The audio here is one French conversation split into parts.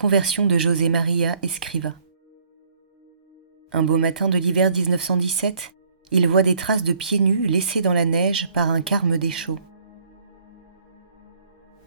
Conversion de José Maria Escriva. Un beau matin de l'hiver 1917, il voit des traces de pieds nus laissés dans la neige par un carme des chauds.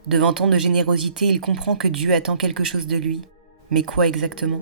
Devant tant de générosité, il comprend que Dieu attend quelque chose de lui. Mais quoi exactement?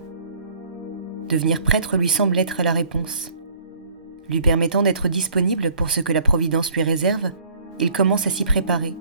Devenir prêtre lui semble être la réponse. Lui permettant d'être disponible pour ce que la Providence lui réserve, il commence à s'y préparer.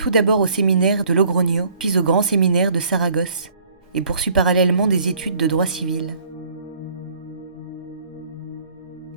Tout d'abord au séminaire de Logroño, puis au grand séminaire de Saragosse, et poursuit parallèlement des études de droit civil.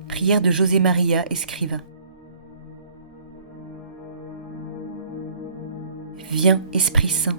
Prière de José Maria Escriva. Viens, Esprit Saint.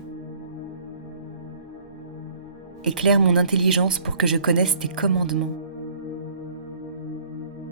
Éclaire mon intelligence pour que je connaisse tes commandements.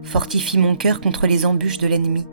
Fortifie mon cœur contre les embûches de l'ennemi.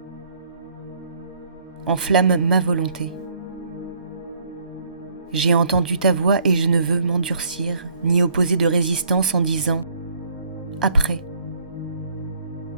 Enflamme ma volonté. J'ai entendu ta voix et je ne veux m'endurcir, ni opposer de résistance en disant ⁇ Après,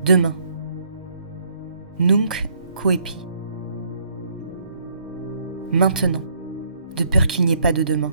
demain, nunc coepi ⁇ Maintenant, de peur qu'il n'y ait pas de demain.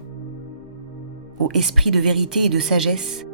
Ô esprit de vérité et de sagesse,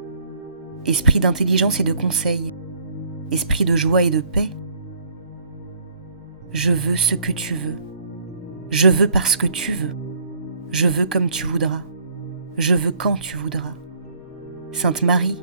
esprit d'intelligence et de conseil, esprit de joie et de paix, je veux ce que tu veux. Je veux parce que tu veux. Je veux comme tu voudras. Je veux quand tu voudras. Sainte Marie,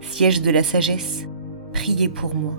siège de la sagesse, priez pour moi.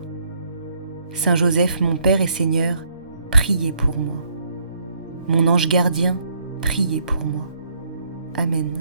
Saint Joseph, mon Père et Seigneur, priez pour moi. Mon ange gardien, priez pour moi. Amen.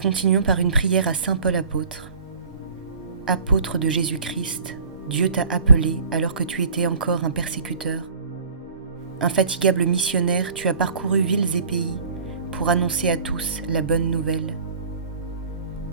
Continuons par une prière à Saint Paul apôtre. Apôtre de Jésus-Christ, Dieu t'a appelé alors que tu étais encore un persécuteur. Infatigable missionnaire, tu as parcouru villes et pays pour annoncer à tous la bonne nouvelle.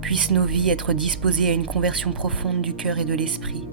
Puissent nos vies être disposées à une conversion profonde du cœur et de l'esprit.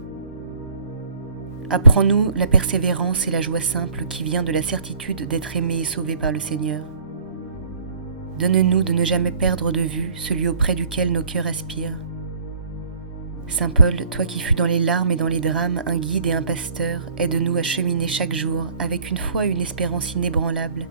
Apprends-nous la persévérance et la joie simple qui vient de la certitude d'être aimé et sauvé par le Seigneur. Donne-nous de ne jamais perdre de vue celui auprès duquel nos cœurs aspirent. Saint Paul, toi qui fus dans les larmes et dans les drames un guide et un pasteur, aide-nous à cheminer chaque jour avec une foi et une espérance inébranlables,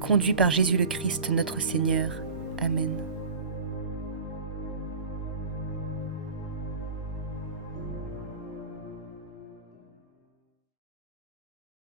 conduits par Jésus le Christ notre Seigneur. Amen.